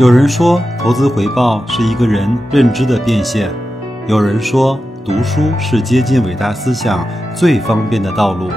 有人说，投资回报是一个人认知的变现；有人说，读书是接近伟大思想最方便的道路。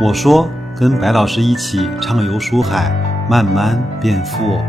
我说，跟白老师一起畅游书海，慢慢变富。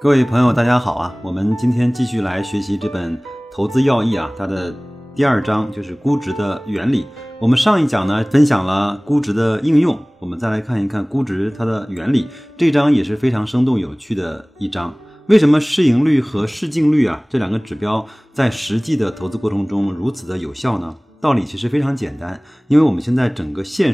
各位朋友，大家好啊！我们今天继续来学习这本《投资要义》啊，它的第二章就是估值的原理。我们上一讲呢分享了估值的应用，我们再来看一看估值它的原理。这章也是非常生动有趣的一章。为什么市盈率和市净率啊这两个指标在实际的投资过程中如此的有效呢？道理其实非常简单，因为我们现在整个现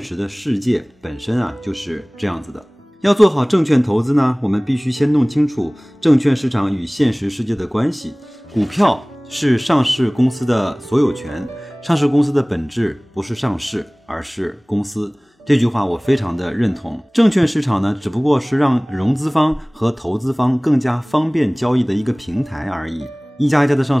实的世界本身啊就是这样子的。要做好证券投资呢，我们必须先弄清楚证券市场与现实世界的关系。股票是上市公司的所有权。上市公司的本质不是上市，而是公司。这句话我非常的认同。证券市场呢，只不过是让融资方和投资方更加方便交易的一个平台而已。一家一家的上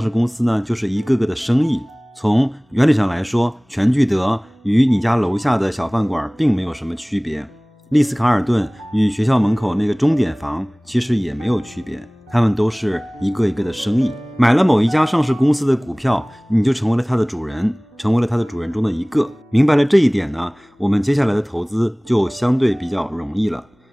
市公司呢，就是一个个的生意。从原理上来说，全聚德与你家楼下的小饭馆并没有什么区别，丽思卡尔顿与学校门口那个钟点房其实也没有区别。他们都是一个一个的生意。买了某一家上市公司的股票，你就成为了它的主人，成为了它的主人中的一个。明白了这一点呢，我们接下来的投资就相对比较容易了。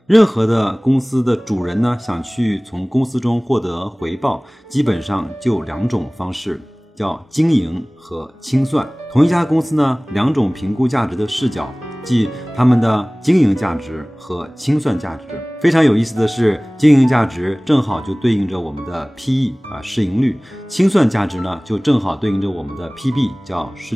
任何的公司的主人呢，想去从公司中获得回报，基本上就两种方式。叫经营和清算，同一家公司呢，两种评估价值的视角，即他们的经营价值和清算价值。非常有意思的是，经营价值正好就对应着我们的 P/E 啊市盈率，清算价值呢就正好对应着我们的 P/B 叫市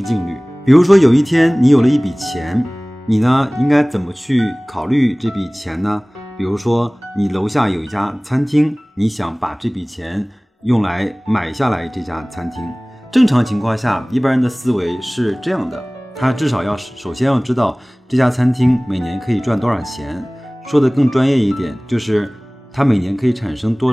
净率。比如说有一天你有了一笔钱，你呢应该怎么去考虑这笔钱呢？比如说你楼下有一家餐厅，你想把这笔钱用来买下来这家餐厅。正常情况下，一般人的思维是这样的：他至少要首先要知道这家餐厅每年可以赚多少钱。说的更专业一点，就是他每年可以产生多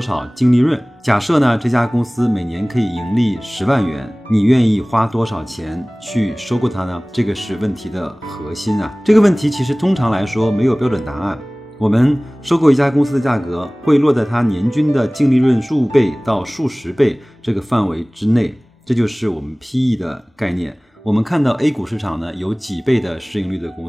少净利润。假设呢，这家公司每年可以盈利十万元，你愿意花多少钱去收购它呢？这个是问题的核心啊。这个问题其实通常来说没有标准答案。我们收购一家公司的价格会落在它年均的净利润数倍到数十倍这个范围之内。这就是我们 PE 的概念。我们看到 A 股市场呢，有几倍的市盈率的公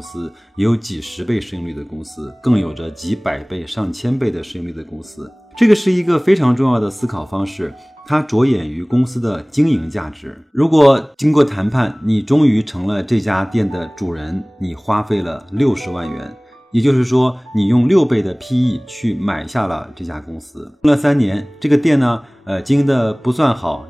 司，也有几十倍市盈率的公司，更有着几百倍、上千倍的市盈率的公司。这个是一个非常重要的思考方式，它着眼于公司的经营价值。如果经过谈判，你终于成了这家店的主人，你花费了六十万元。也就是说，你用六倍的 PE 去买下了这家公司，用了三年，这个店呢，呃，经营的不算好，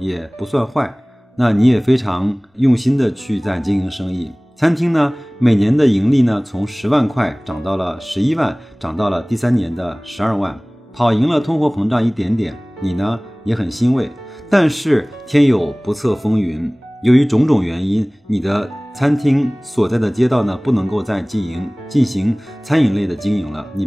也不算坏，那你也非常用心的去在经营生意。餐厅呢，每年的盈利呢，从十万块涨到了十一万，涨到了第三年的十二万，跑赢了通货膨胀一点点，你呢也很欣慰。但是天有不测风云。由于种种原因，你的餐厅所在的街道呢，不能够再经营进行餐饮类的经营了，你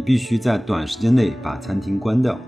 必须在短时间内把餐厅关掉。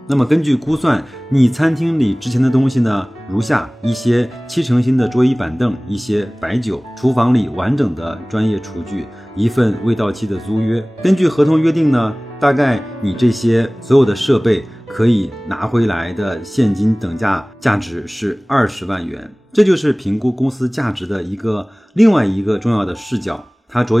那么根据估算，你餐厅里值钱的东西呢，如下：一些七成新的桌椅板凳，一些白酒，厨房里完整的专业厨具，一份未到期的租约。根据合同约定呢，大概你这些所有的设备可以拿回来的现金等价价值是二十万元。这就是评估公司价值的一个另外一个重要的视角，它着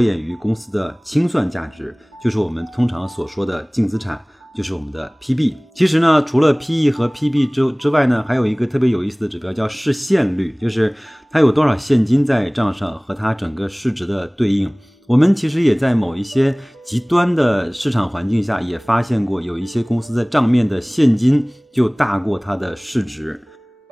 眼于公司的清算价值，就是我们通常所说的净资产，就是我们的 PB。其实呢，除了 PE 和 PB 之之外呢，还有一个特别有意思的指标叫市现率，就是它有多少现金在账上和它整个市值的对应。我们其实也在某一些极端的市场环境下也发现过，有一些公司在账面的现金就大过它的市值。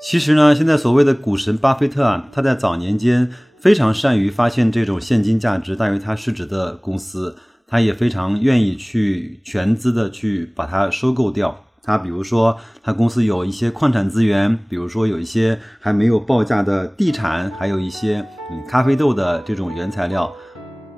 其实呢，现在所谓的股神巴菲特啊，他在早年间非常善于发现这种现金价值大于他市值的公司，他也非常愿意去全资的去把它收购掉。他比如说，他公司有一些矿产资源，比如说有一些还没有报价的地产，还有一些嗯咖啡豆的这种原材料。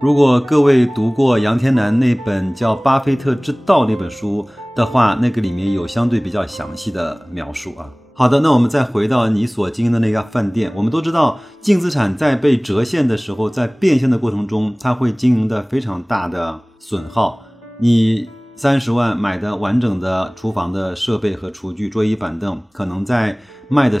如果各位读过杨天南那本叫《巴菲特之道》那本书的话，那个里面有相对比较详细的描述啊。好的，那我们再回到你所经营的那家饭店，我们都知道净资产在被折现的时候，在变现的过程中，它会经营的非常大的损耗。你三十万买的完整的厨房的设备和厨具、桌椅板凳，可能在卖的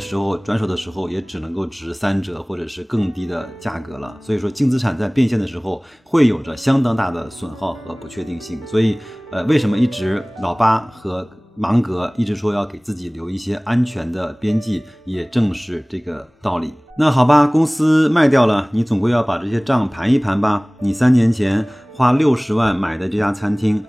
时候转手的时候也只能够值三折或者是更低的价格了。所以说，净资产在变现的时候会有着相当大的损耗和不确定性。所以，呃，为什么一直老八和芒格一直说要给自己留一些安全的边际，也正是这个道理。那好吧，公司卖掉了，你总归要把这些账盘一盘吧。你三年前花六十万买的这家餐厅。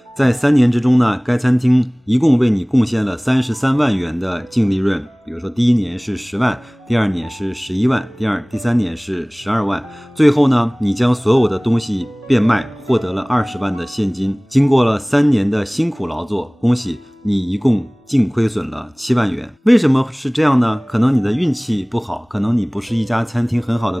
在三年之中呢，该餐厅一共为你贡献了三十三万元的净利润。比如说，第一年是十万，第二年是十一万，第二、第三年是十二万。最后呢，你将所有的东西变卖，获得了二十万的现金。经过了三年的辛苦劳作，恭喜你，一共净亏损了七万元。为什么是这样呢？可能你的运气不好，可能你不是一家餐厅很好的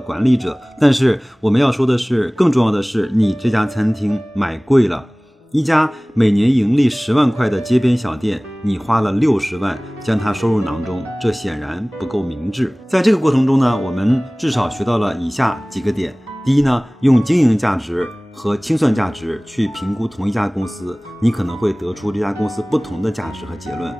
管理者。但是我们要说的是，更重要的是，你这家餐厅买贵了。一家每年盈利十万块的街边小店，你花了六十万将它收入囊中，这显然不够明智。在这个过程中呢，我们至少学到了以下几个点：第一呢，用经营价值和清算价值去评估同一家公司，你可能会得出这家公司不同的价值和结论。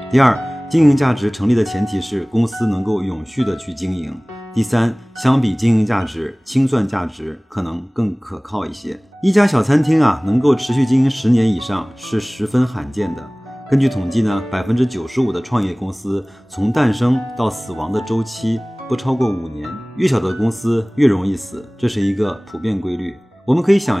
第二，经营价值成立的前提是公司能够永续的去经营。第三，相比经营价值，清算价值可能更可靠一些。一家小餐厅啊，能够持续经营十年以上是十分罕见的。根据统计呢，百分之九十五的创业公司从诞生到死亡的周期不超过五年。越小的公司越容易死，这是一个普遍规律。我们可以想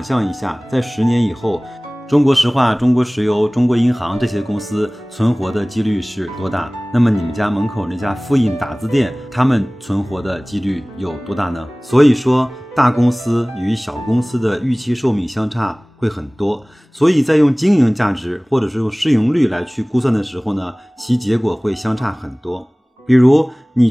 象一下，在十年以后。中国石化、中国石油、中国银行这些公司存活的几率是多大？那么你们家门口那家复印打字店，他们存活的几率有多大呢？所以说，大公司与小公司的预期寿命相差会很多。所以在用经营价值或者是用市盈率来去估算的时候呢，其结果会相差很多。比如你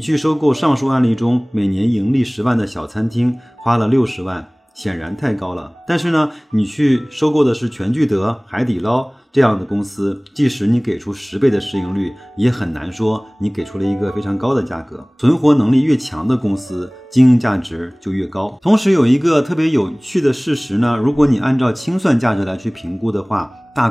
去收购上述案例中每年盈利十万的小餐厅，花了六十万。显然太高了，但是呢，你去收购的是全聚德、海底捞这样的公司，即使你给出十倍的市盈率，也很难说你给出了一个非常高的价格。存活能力越强的公司，经营价值就越高。同时有一个特别有趣的事实呢，如果你按照清算价值来去评估的话，大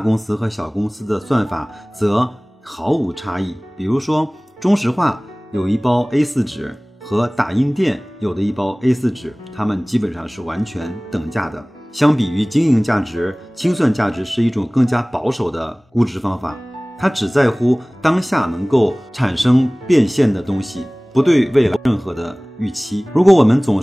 公司和小公司的算法则毫无差异。比如说中石化有一包 A4 纸。和打印店有的一包 A4 纸，它们基本上是完全等价的。相比于经营价值，清算价值是一种更加保守的估值方法，它只在乎当下能够产生变现的东西，不对未来任何的预期。如果我们总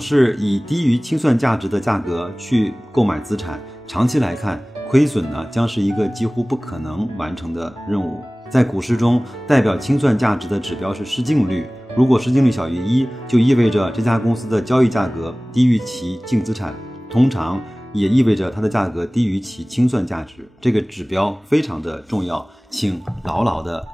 是以低于清算价值的价格去购买资产，长期来看，亏损呢将是一个几乎不可能完成的任务。在股市中，代表清算价值的指标是市净率。如果市净率小于一，就意味着这家公司的交易价格低于其净资产，通常也意味着它的价格低于其清算价值。这个指标非常的重要，请牢牢的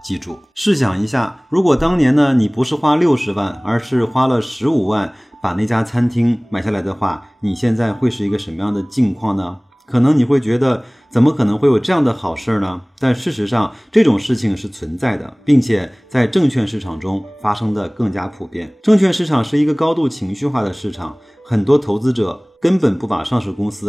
记住。试想一下，如果当年呢，你不是花六十万，而是花了十五万把那家餐厅买下来的话，你现在会是一个什么样的境况呢？可能你会觉得，怎么可能会有这样的好事呢？但事实上，这种事情是存在的，并且在证券市场中发生的更加普遍。证券市场是一个高度情绪化的市场，很多投资者根本不把上市公司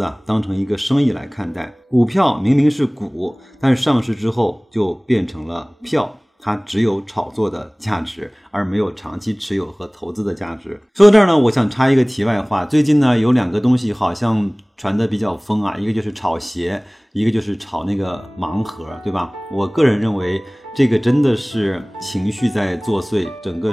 啊当成一个生意来看待。股票明明是股，但上市之后就变成了票。它只有炒作的价值，而没有长期持有和投资的价值。说到这儿呢，我想插一个题外话。最近呢，有两个东西好像传的比较疯啊，一个就是炒鞋，一个就是炒那个盲盒，对吧？我个人认为。这个真的是情绪在作祟，整个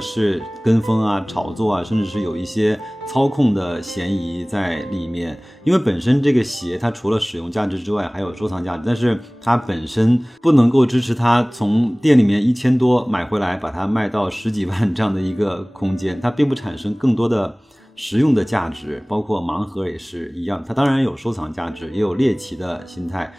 是跟风啊、炒作啊，甚至是有一些操控的嫌疑在里面。因为本身这个鞋它除了使用价值之外，还有收藏价值，但是它本身不能够支持它从店里面一千多买回来，把它卖到十几万这样的一个空间，它并不产生更多的实用的价值。包括盲盒也是一样，它当然有收藏价值，也有猎奇的心态。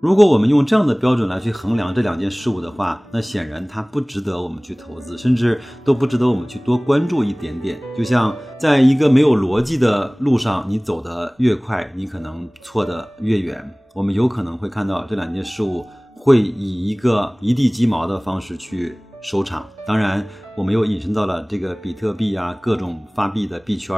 如果我们用这样的标准来去衡量这两件事物的话，那显然它不值得我们去投资，甚至都不值得我们去多关注一点点。就像在一个没有逻辑的路上，你走得越快，你可能错得越远。我们有可能会看到这两件事物会以一个一地鸡毛的方式去收场。当然，我们又引申到了这个比特币啊，各种发币的币圈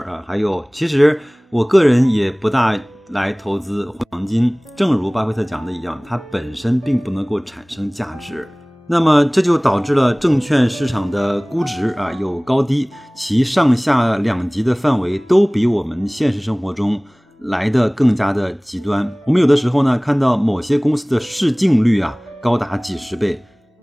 啊，还有，其实我个人也不大来投资黄金。正如巴菲特讲的一样，它本身并不能够产生价值。那么这就导致了证券市场的估值啊有高低，其上下两极的范围都比我们现实生活中来的更加的极端。我们有的时候呢看到某些公司的市净率啊高达几十倍，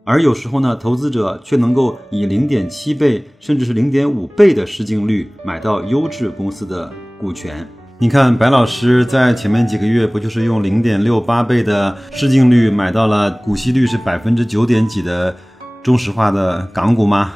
而有时候呢投资者却能够以零点七倍甚至是零点五倍的市净率买到优质公司的股权。你看，白老师在前面几个月不就是用零点六八倍的市净率买到了股息率是百分之九点几的中石化的港股吗？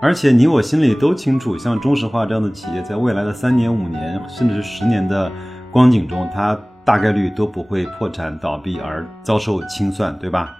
而且你我心里都清楚，像中石化这样的企业，在未来的三年、五年，甚至是十年的光景中，它大概率都不会破产倒闭而遭受清算，对吧？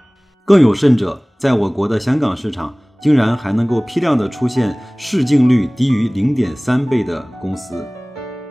更有甚者，在我国的香港市场，竟然还能够批量的出现市净率低于零点三倍的公司。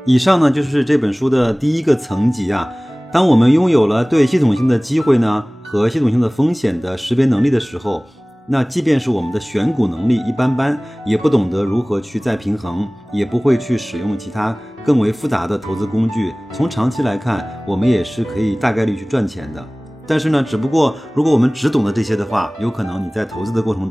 以上呢就是这本书的第一个层级啊。当我们拥有了对系统性的机会呢和系统性的风险的识别能力的时候，那即便是我们的选股能力一般般，也不懂得如何去再平衡，也不会去使用其他更为复杂的投资工具。从长期来看，我们也是可以大概率去赚钱的。但是呢，只不过如果我们只懂得这些的话，有可能你在投资的过程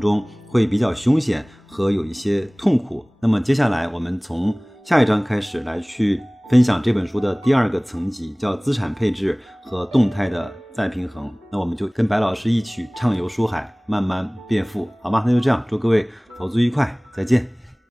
中会比较凶险和有一些痛苦。那么接下来我们从。下一章开始来去分享这本书的第二个层级，叫资产配置和动态的再平衡。那我们就跟白老师一起畅游书海，慢慢变富，好吗？那就这样，祝各位投资愉快，再见。